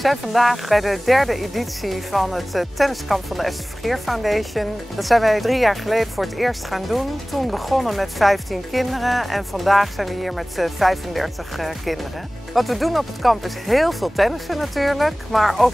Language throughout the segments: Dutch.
zijn vandaag bij de derde editie van het eh, tenniskamp van de Esther Vergeer Foundation. Dat zijn wij drie jaar geleden voor het eerst gaan doen. Toen begonnen met 15 kinderen en vandaag zijn we hier met 35 eh, eh, kinderen. Wat we doen op het kamp is heel veel tennissen natuurlijk, maar ook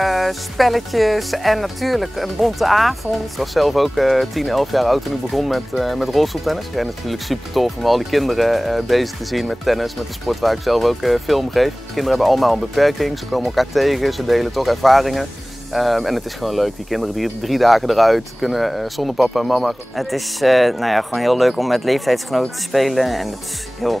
spelletjes en natuurlijk een bonte avond. Ik was zelf ook 10, 11 jaar oud toen ik begon met, uh, met rolstoeltennis. En het natuurlijk super tof om al die kinderen bezig te zien met tennis, met de sport waar ik zelf ook film geef. Kinderen hebben allemaal een beperking, ze komen elkaar tegen, ze delen toch ervaringen. Um, en het is gewoon leuk, die kinderen die drie dagen eruit kunnen uh, zonder papa en mama. Het is uh, nou ja, gewoon heel leuk om met leeftijdsgenoten te spelen en het is heel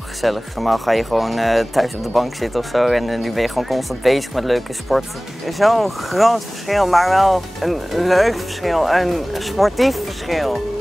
gezellig. Normaal ga je gewoon uh, thuis op de bank zitten of zo en nu ben je gewoon constant bezig met leuke sporten. Zo'n groot verschil, maar wel een leuk verschil, een sportief verschil.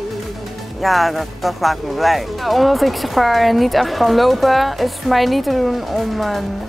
Ja, dat, dat maakt me blij. Ja, omdat ik zeg maar, niet echt kan lopen, is het voor mij niet te doen om een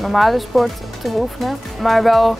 normale sport te beoefenen, maar wel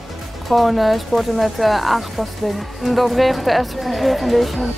gewoon uh, sporten met uh, aangepaste dingen. Dat regelt de Esther van Foundation.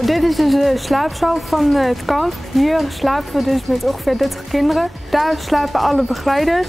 Dit is dus de slaapzaal van eh, het kamp. Hier slapen we dus met ongeveer 30 kinderen. Daar slapen alle begeleiders.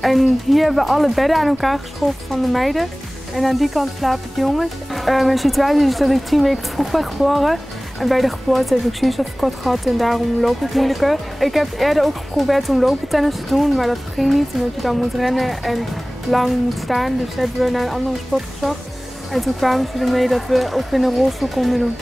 En hier hebben we alle bedden aan elkaar geschoven van de meiden. En aan die kant slapen de jongens. mijn situatie is dat ik 10 weken te vroeg ben geboren. En bij de geboorte heb ik zuurstoftekort gehad en daarom loop ik moeilijker. Ik heb eerder ook geprobeerd om lopen tennis te doen, maar dat ging niet omdat je dan moet rennen en lang moet staan. Dus hebben we naar een andere sport gezocht. En toen kwamen ze ermee dat we ook in een rolstoel konden doen.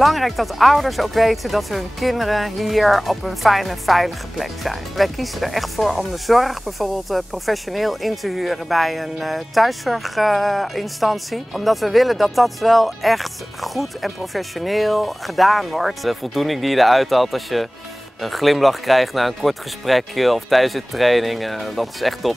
Belangrijk dat ouders ook weten dat hun kinderen hier op een fijne, veilige plek zijn. Wij kiezen er echt voor om de zorg bijvoorbeeld eh, professioneel in te huren bij een eh, thuiszorginstantie. Omdat we willen dat dat wel echt goed en professioneel gedaan wordt. De voldoening die je eruit haalt als je een glimlach krijgt na een kort gesprekje of tijdens de training, eh, dat is echt top.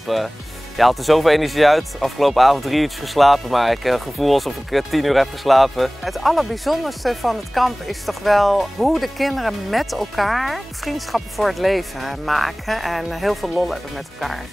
Je haalt er zoveel energie uit. Afgelopen avond drie uurtjes geslapen, maar ik heb het gevoel alsof ik eh, tien uur heb geslapen. Het allerbijzonderste van het kamp is toch wel hoe de kinderen met elkaar vriendschappen voor het leven maken en heel veel lol hebben met elkaar.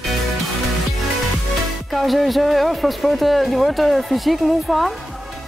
Ik hou sowieso heel erg van sporten. Je wordt er fysiek moe van,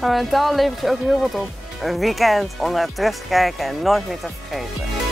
maar mentaal levert je ook heel wat op. Een weekend om naar terug te kijken en nooit meer te vergeten.